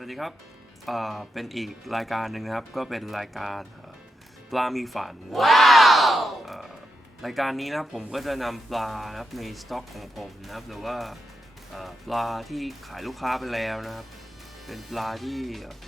สวัสดีครับอ่าเป็นอีกรายการหนึ่งนะครับ ก็เป็นรายการเอ่อปลามีฝัน ว้าวรายการนี้นะครับผมก็จะนำปลานะครับในสต็อกของผมนะครับ หรือว่าเอ่อปลาที่ขายลูกค้าไปแล้วนะครับ เป็นปลาที่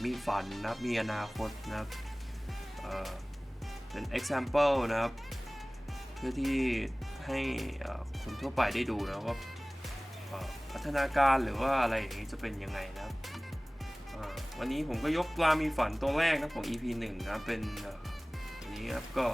มีฝันนะครับ มีอนาคตนะครับเอ่อเป็น example นะครับ เพื่อที่ให้เอ่อคนทั่วไปได้ดูนะว่าเอ่อพัฒนาการหรือว่าอะไรอย่างนี้จะเป็นยังไงนะครับอ่า วันนี้ผมก็ยกปลามีฝันตัวแรกนะของ EP 1นะเป็นอันนี้ครับก็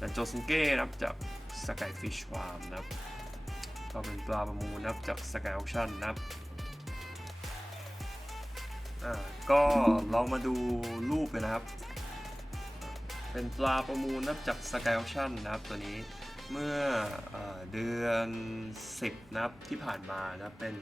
ดันโจซิงเก้นะครับจากสกายฟิชฟาร์มนะครับก็เป็นปลาประมูลนะครับจากสกายออคชั่นนะครับอ่าก็ลองมาดูรูปกันนะครับ เป็นปลาประมูลนะครับจากสกายออคชั่นนะครับตัวนี้เมื่อเอเดือน 10 นะครับที่ผ่านมานะครับเป็น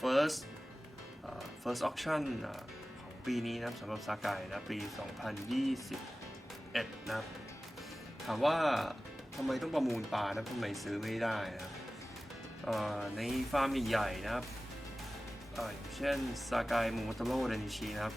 first first auction ของปีนี้นะครับสำหรับซากายนะปี 2021 นะครับถามว่าทำไมต้องประมูลปลานะทำไมซื้อไม่ได้นะครับในฟาร์มใหญ่ๆนะครับเอ่ออย่างเช่นซากายมูโมโตโร่เดนิชินะครับ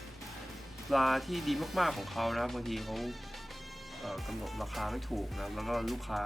ปลาที่ดีมากๆของเขานะครับบางทีเขาเกำหนดราคาไม่ถูกนะแล้วก็ลูกค้า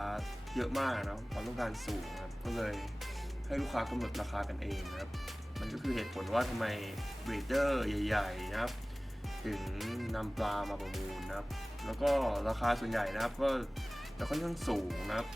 เยอะมากนะครับความต้องการสูงนะครับก็เลยให้ลูกค้ากำหนดราคากันเองนะครับ มันก็คือเหตุผลว่าทำไมบรีดเดอร์ใหญ่ๆนะครับ ถึงนำปลามาประมูลนะครับ แล้วก็ราคาส่วนใหญ่นะครับก็จะค่อนข้างสูงนะครับ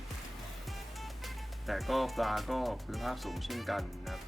แต่ก็ปลาก็คุณภาพสูงเช่นกันนะครับ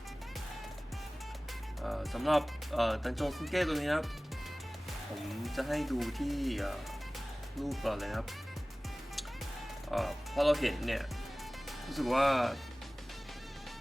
สำหรับตันโจซิงเก้ตัวนี้นะครับ ผมจะให้ดูที่รูปก่อนเลยนะครับอพอเราเห็นเนี่ยรู้สึกว่า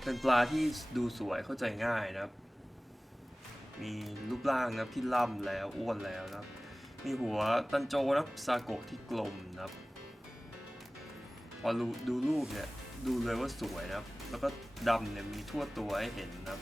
เป็นปลาที่ดูสวยเข้าใจง่ายนะครับ มีรูปร่างนะครับที่ล่ำแล้วอ้วนแล้วนะครับ มีหัวตันโจนะครับซาโกะที่กลมนะครับพอดูดูรูปเนี่ยดูเลยว่าสวยนะครับ แล้วก็ดำเนี่ยมีทั่วตัวให้เห็นนะครับ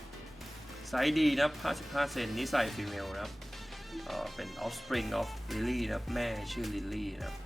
ไซส์ดีนะครับ 55 เซนนี่ใส่ฟีเมลนะครับเเป็น offspring of Lily นะครับ แม่ชื่อ Lily นะครับ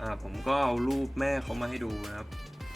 อ่าผมก็เอารูปแม่เขามาให้ดูนะครับ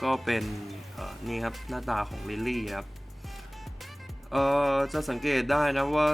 ก็เป็นนี่ครับหน้าตาของลิลลี่ครับจะสังเกตได้นะว่า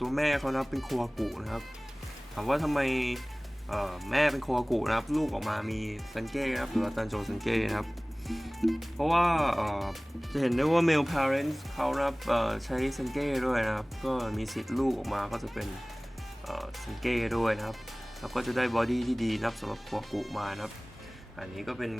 ตัวแม่เขานะเป็นโคอากุนะครับถามว่าทำไมแม่เป็นโคอากุนะครับ ลูกออกมามีซันเก้ครับหรือว่าตันโจซันเก้ครับ เพราะว่าจะเห็นได้ว่า male parents เขานับใช้ซันเก้ด้วยนะครับ ก็มีสิทธิ์ลูกออกมาก็จะเป็นเอ่อซันเก้ด้วยนะครับ แล้วก็จะได้บอดี้ที่ดีนับสำหรับโคอากุมานะครับ อันนี้ก็เป็น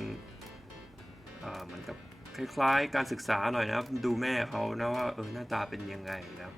เหมือนกับคล้ายๆ การศึกษาหน่อยนะครับ ดูแม่เขานะว่าเออหน้าตาเป็นยังไงนะครับ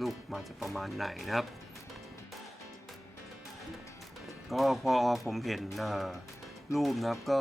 ลูกมาจากประมาณไหนนะครับ ก็พอผมเห็นรูปนะครับก็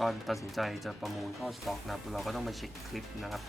ตอนตัดสินใจจะประมูลเข้าสต็อกนะครับ เราก็ต้องไปเช็คคลิปนะครับ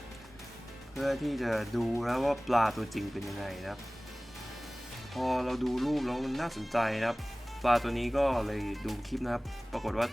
เพื่อที่จะดูนะว่าปลาตัวจริงเป็นยังไงนะครับ พอเราดูรูปแล้วมันน่าสนใจนะครับ ปลาตัวนี้ก็เลยดูคลิปนะครับ ปรากฏว่า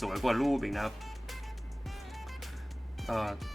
สวยกว่ารูปอีกนะครับ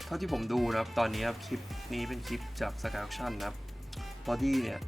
เท่าที่ผมดูนะครับตอนนี้ครับคลิปนี้เป็นคลิปจากสกายชั่นนะครับบอดี้เนี่ย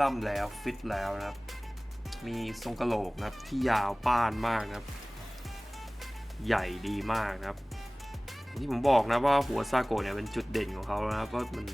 ล่ำแล้วฟิตแล้วนะครับ มีทรงกระโหลกนะครับที่ยาวป้านมากนะครับ ใหญ่ดีมากนะครับ ที่ผมบอกนะว่าหัวซาโกะเนี่ยเป็นจุดเด่นของเขานะครับว่ามัน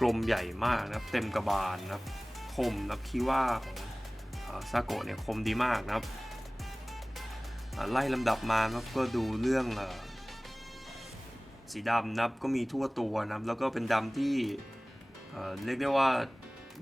กลมใหญ่มากนะครับ เต็มกระบาลนะครับคมนะครับคิดว่าของซาโกะเนี่ยคมดีมากนะครับ ไล่ลำดับมาครับก็ดูเรื่องสีดำนะครับก็มีทั่วตัวนะครับแล้วก็เป็นดำที่เรียกได้ว่า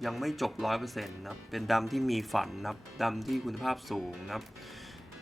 ยังไม่จบ 100%นะครับเป็นดำที่มีฝันนะครับดำที่คุณภาพสูงนะครับ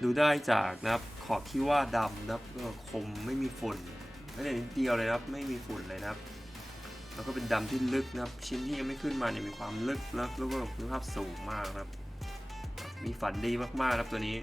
ดูได้จากนะครับขอบที่ว่าดำนะครับก็คมไม่มีฝุ่นไม่แต่นิดเดียวเลยนะครับไม่มีฝุ่นเลยนะครับ แล้วก็เป็นดำที่ลึกนะครับ ชิ้นที่ยังไม่ขึ้นมาเนี่ยมีความลึกแล้วแล้วก็คุณภาพสูงมากนะครับ มีฝันดีมากๆนะครับตัวนี้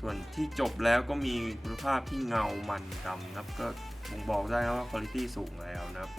ส่วนที่จบแล้วก็มีคุณภาพที่เงามันดำนะครับ ก็บ่งบอกได้นะว่าคุณภาพสูงแล้วนะครับ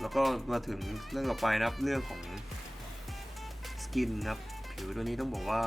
แล้วก็มาถึงเรื่องต่อไปนะครับเรื่องของสกินนะครับ ผิวตัวนี้ต้องบอกว่า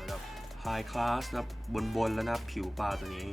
ระดับ High Class นะครับบนๆแล้วนะครับผิวปลาตัวนี้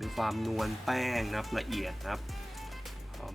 มีความนวลแป้งนะครับละเอียดนะครับ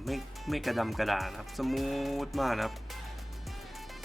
ไม่ไม่กระดำกระดานนะครับ สมูทมากนะครับ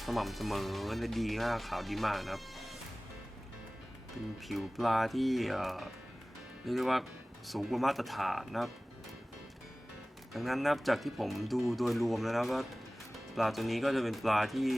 สม่ำเสมอและดีมากขาวดีมากนะครับ เป็นผิวปลาที่เรียกได้ว่าสูงกว่ามาตรฐานนะครับ ดังนั้นนับจากที่ผมดูโดยรวมแล้วนะว่าปลาตัวนี้ก็จะเป็นปลาที่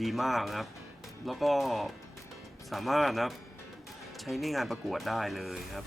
ดีมากนะครับ แล้วก็สามารถนะครับใช้ในงานประกวดได้เลยนะครับ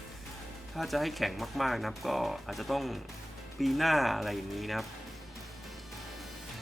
ถ้าจะให้แข็งมากๆนะครับ ก็อาจจะต้องปีหน้าอะไรอย่างนี้นะครับ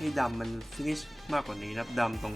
ให้ดำมันฟินิชมากกว่านี้นะครับดำตรง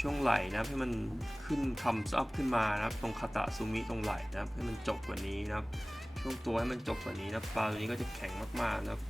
ช่วงไหล่นะครับให้มันขึ้นคำซับขึ้นมานะครับตรงคาตะซูมิตรงไหล่นะครับให้มันจบกว่านี้นะครับ ช่วงตัวให้มันจบกว่านี้นะปลาตัวนี้ก็จะแข็งมากๆนะครับ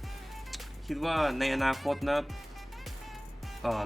คิดว่าในอนาคตนะครับ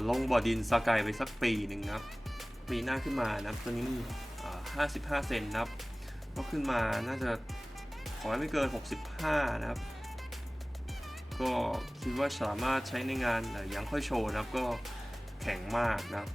ลงบ่อดินสกายไปสักปีหนึ่งนะครับ ปีหน้าขึ้นมานะครับตัวนี้มันห้าสิบห้าเซนนะครับ ก็ขึ้นมาน่าจะขอให้ไม่เกิน 65 นะครับ ก็คิดว่าสามารถใช้ในงานยังค่อยโชว์นะครับก็แข็งมากนะครับ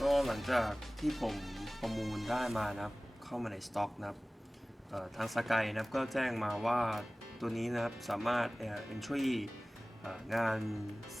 ก็หลังจากที่ผมประมูลได้มานะครับ เข้ามาในสต็อกนะครับทางสกายนะครับก็แจ้งมาว่าตัวนี้นะครับสามารถเอ่อ entry เอ่องาน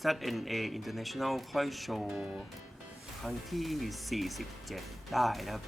ZNA International ค่อยโชว์ครั้งที่ 47 ได้นะครับ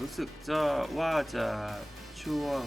รู้สึกจะว่าจะช่วง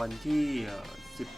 วันที่เอ่อ10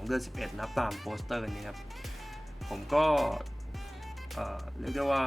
12 เดือน 11 นะครับ ตามโปสเตอร์นี้ครับ ผมก็เรียกได้ว่า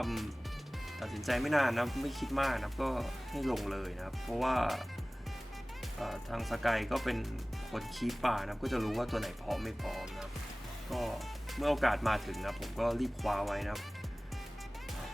ตัดสินใจไม่นานนะไม่คิดมากนะก็ให้ลงเลยนะครับ เพราะว่าทางสกายก็เป็นคนคีปป่านะก็จะรู้ว่าตัวไหนพร้อมไม่พร้อมนะก็เมื่อโอกาสมาถึงนะผมก็รีบคว้าไว้นะครับ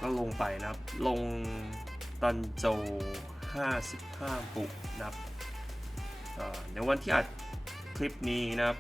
ก็ลงไปนะครับ ลงตันโจ 55 ปุกนะครับ ในวันที่อัดคลิปนี้นะครับ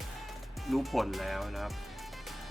รู้ผลแล้วนะครับ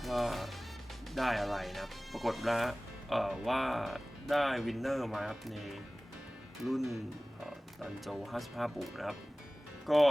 ว่าได้อะไรนะครับ ปรากฏว่าว่าได้วินเนอร์มาครับในรุ่นเอ่อตันโจ 55ปุนะครับ ก็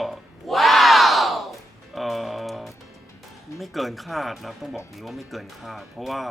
ว้าวเออไม่เกินคาดนะครับ ต้องบอกอย่างนี้ว่าไม่เกินคาด เพราะว่า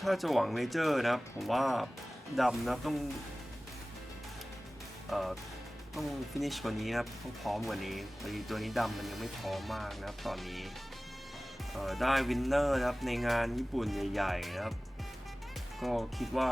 ถ้าจะหวังเมเจอร์นะครับ ผมว่าดำนะต้องเอ่อ ต้องฟินิชกว่านี้นะครับต้องพร้อมกว่านี้พอดีตัวนี้ดำมันยังไม่พร้อมมากนะครับตอนนี้เออได้วินเนอร์นะครับในงานญี่ปุ่นใหญ่ๆนะครับ ก็คิดว่า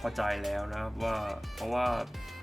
พอใจแล้วนะครับว่าเพราะว่า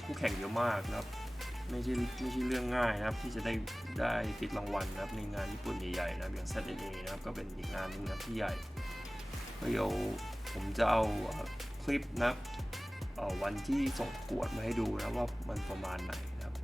คู่แข่งเยอะมากนะครับ ไม่ใช่ไม่ใช่เรื่องง่ายนะครับ ที่จะได้ได้ติดรางวัลนะครับในงานญี่ปุ่นใหญ่ๆนะครับอย่าง ZNA นะครับก็เป็นอีกงานหนึงนะที่ใหญ่เดี๋ยวผมจะเอาคลิปนะครับ วันที่ส่งประกวดมาให้ดูนะว่ามันประมาณไหนนะครับ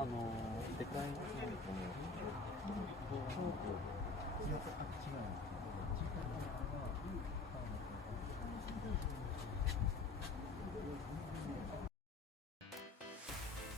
あのデカイ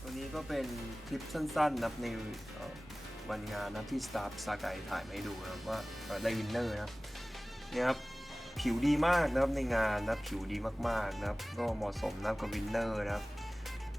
วันนี้ก็เป็นคลิปสั้นๆนะครับในวันงานนะที่ Star ซากายถ่ายมาให้ดูนะว่าได้วินเนอร์นะครับเนี่ยครับผิวดีมากนะครับในงานนะผิวดีมากๆนะครับ ก็เหมาะสมนะกับวินเนอร์นะครับ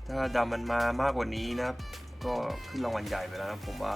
ถ้าดำมันมามากกว่านี้นะครับ ก็ขึ้นรางวัลใหญ่ไปแล้วนะผมว่า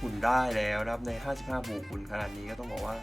หุ่นได้แล้วนะครับใน 55 บูหุ่นขนาดนี้ก็ต้องบอกว่า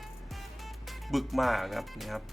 บึกมากนะครับนี่ครับ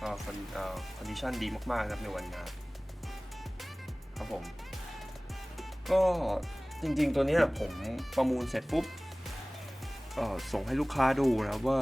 ก็คอนดิชันดีมากๆนะครับในวันงาน ครับผม ก็จริงๆตัวนี้ผมประมูลเสร็จปุ๊บก็ส่งให้ลูกค้าดูนะครับว่า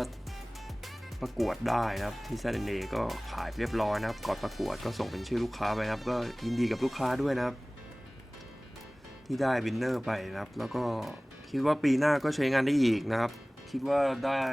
ประกวดได้นะครับที่ z เ a ก็ขายเรียบร้อยนะครับก่อนประกวดก็ส่งเป็นชื่อลูกค้าไปนะครับ ก็ยินดีกับลูกค้าด้วยนะครับ ที่ได้วินเนอร์ไปนะครับ แล้วก็คิดว่าปีหน้าก็ใช้งานได้อีกนะครับ คิดว่าได้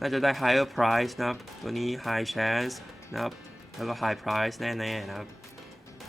น่าจะได้ higher price นะครับ ตัวนี้ high chance นะครับ แล้วก็ high price แน่ๆนะครับ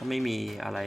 ถ้าไม่มีอะไร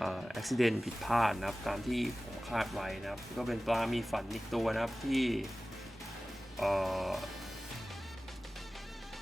อ่อ accident ผิดพลาดนะครับ ตามที่ผมคาดไว้นะครับ ก็เป็นปลามีฝันอีกตัวนะครับที่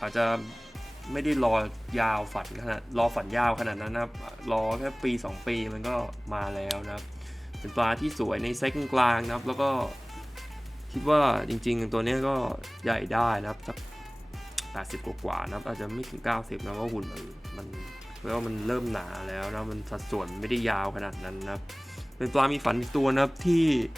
อาจจะไม่ได้รอยาวฝันขนาดรอฝันยาวขนาดนั้นนะครับ รอแค่ปี 2 ปีมันก็มาแล้วนะครับ เป็นปลาที่สวยในไซส์กลางๆนะครับ แล้วก็คิดว่าจริง ๆ ตัวนี้ก็ใหญ่ได้นะครับสัก80 กว่าๆนะครับ อาจจะไม่ถึง 90นะเพราะหุ่นมันมัน เพราะว่ามันเริ่มหนาแล้วนะมันสัดส่วนไม่ได้ยาวขนาดนั้นนะครับ เป็นปลามีฝันอีกตัวนะครับที่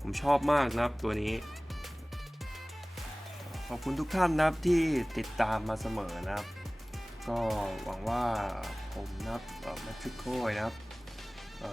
ผมชอบมากนะครับตัวนี้ ขอบคุณทุกท่านนะครับที่ติดตามมาเสมอนะครับ ก็หวังว่าผมนะครับแมทริโคยนะครับ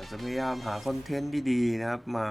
จะพยายามหาคอนเทนต์ดีๆนะครับมา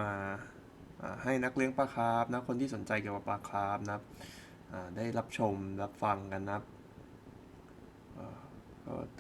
ให้นักเลี้ยงปลาคาร์ฟนะคนที่สนใจเกี่ยวกับปลาคาร์ฟนะครับได้รับชมรับฟังกันนะครับ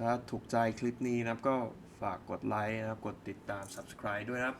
ถ้าถูกใจคลิปนี้นะครับก็ฝากกดไลค์นะครับ กดติดตาม subscribe ด้วยนะครับ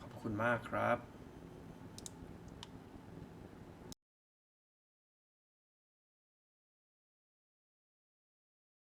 ขอบคุณมากครับ